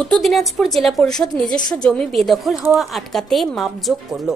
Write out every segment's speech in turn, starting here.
উত্তর দিনাজপুর জেলা পরিষদ নিজস্ব জমি বেদখল হওয়া আটকাতে মাপযোগ করল।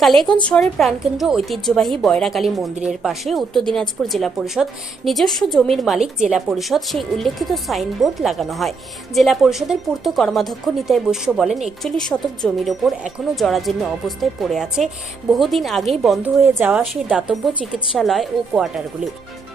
কালিয়াগঞ্জ শহরের প্রাণকেন্দ্র ঐতিহ্যবাহী বয়রাকালী মন্দিরের পাশে উত্তর দিনাজপুর জেলা পরিষদ নিজস্ব জমির মালিক জেলা পরিষদ সেই উল্লেখিত সাইনবোর্ড লাগানো হয়। জেলা পরিষদের পূর্ত কর্মাধ্যক্ষ নিতাই বৈশ্য বলেন, একচল্লিশ শতক জমির ওপর এখনও জরাজীর্ণ অবস্থায় পড়ে আছে। বহুদিন আগেই বন্ধ হয়ে যাওয়া সেই দাতব্য চিকিৎসালয় ও কোয়ার্টারগুলি।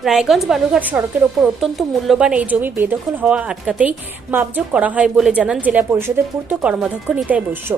রায়গঞ্জ বালুরঘাট সড়কের ওপর অত্যন্ত মূল্যবান এই জমি বেদখল হওয়া আটকাতেই মাপযোগ করা হয় বলে জানান জেলা পরিষদের পূর্ত কর্মাধ্যক্ষ নিতাই বৈশ্য।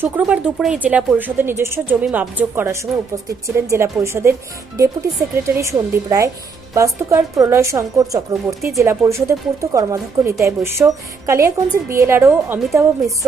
শুক্রবার দুপুরে জেলা পরিষদের নিজস্ব জমি মাপযোগ করার সময় উপস্থিত ছিলেন জেলা পরিষদের ডেপুটি সেক্রেটারি সন্দীপ রায়, বাস্তুকার প্রলয় শঙ্কর চক্রবর্তী, জেলা পরিষদের পূর্ত কর্মাধ্যক্ষ নিতাই বৈশ্য, কালিয়াগঞ্জের বিএলআরও অমিতাভ মিশ্র,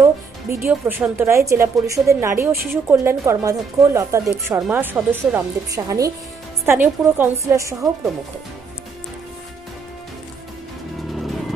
বিডিও প্রশান্ত রায়, জেলা পরিষদের নারী ও শিশু কল্যাণ কর্মাধ্যক্ষ লতা দেব শর্মা, সদস্য রামদেব সাহানি স্থানীয় পুর কাউন্সিলর সহ প্রমুখ।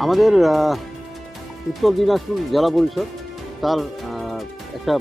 আমাদের উত্তর দিনাজপুর জেলা পরিষদ, তার একটা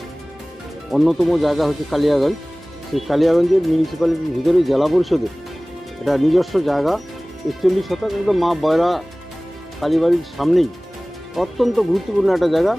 অন্যতম জায়গা হচ্ছে কালিয়াগঞ্জ। সেই কালিয়াগঞ্জের মিউনিসিপ্যালিটির ভিতরে জেলা পরিষদের এটা নিজস্ব জায়গা, একচল্লিশ শতক একদম মা বয়রা কালীবাড়ির সামনেই। অত্যন্ত গুরুত্বপূর্ণ একটা জায়গা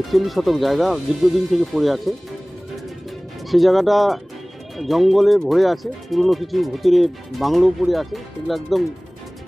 একচল্লিশ শতক জায়গা দীর্ঘদিন থেকে পড়ে আছে। সেই জায়গাটা জঙ্গলে ভরে আছে, পুরনো কিছু ভূতিরে বাংলো পড়ে আছে, সেগুলো একদম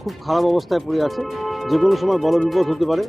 খুব খারাপ অবস্থায় পড়ে আছে। যে কোনো সময় বড় বিপদ হতে পারে।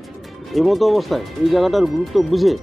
এমতো অবস্থায় এই জায়গাটার গুরুত্ব বুঝে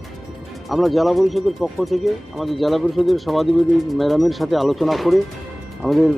আমরা জেলা পরিষদের পক্ষ থেকে আমাদের জেলা পরিষদের সভাধিপতি ম্যাডামের সাথে আলোচনা করে আমাদের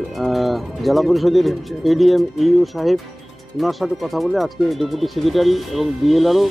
জেলা পরিষদের এডিএম ইউ সাহেব ওনার সাথে কথা বলে আজকে ডেপুটি সেক্রেটারি এবং বিএলআরও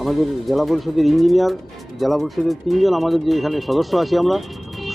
আমাদের জেলা পরিষদের ইঞ্জিনিয়ার, জেলা পরিষদের তিনজন আমাদের যে এখানে সদস্য আছি আমরা,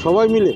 সবাই মিলে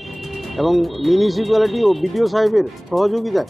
এবং মিউনিসিপ্যালিটি ও বিডিও সাহেবের সহযোগিতায়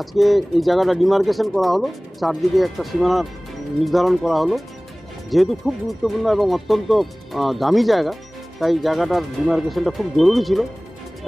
আজকে এই জায়গাটা ডিমার্কেশন করা হলো। চারদিকে একটা সীমানা নির্ধারণ করা হলো। যেহেতু খুব গুরুত্বপূর্ণ এবং অত্যন্ত দামি জায়গা, তাই জায়গাটার ডিমার্কেশনটা খুব জরুরি ছিল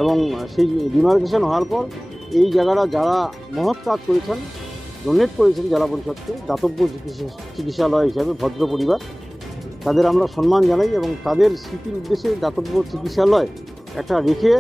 এবং সেই ডিমার্কেশন হওয়ার পর এই জায়গাটা যারা মহৎ কাজ করেছেন ডোনেট করেছেন জেলা পরিষদকে, দাতব্য চিকিৎসা, চিকিৎসালয় হিসাবে ভদ্র পরিবার, তাদের আমরা সম্মান জানাই এবং তাদের স্মৃতির উদ্দেশ্যে দাতব্য চিকিৎসালয় একটা রেখে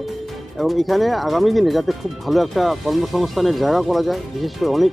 এবং এখানে আগামী দিনে যাতে খুব ভালো একটা কর্মসংস্থানের জায়গা করা যায় বিশেষ করে অনেক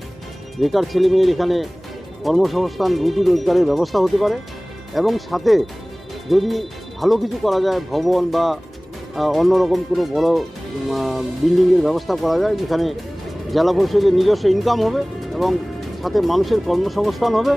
বেকার ছেলেমেয়ের এখানে কর্মসংস্থান রুটি রোজগারের ব্যবস্থা হতে পারে এবং সাথে যদি ভালো কিছু করা যায় ভবন বা আহ, অন্যরকম কোনো বড় বিল্ডিংয়ের ব্যবস্থা করা যায় যেখানে জেলা পরিষদের নিজস্ব ইনকাম হবে এবং সাথে মানুষের কর্মসংস্থান হবে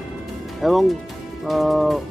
এবং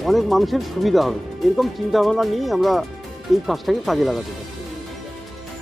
অনেক মানুষের সুবিধা হবে। এরকম চিন্তাভাবনা নিয়েই আমরা এই কাজটাকে কাজে লাগাতে চাই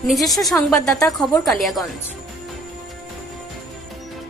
নিজস্ব সংবাদদাতা খবর কালিয়াগঞ্জ।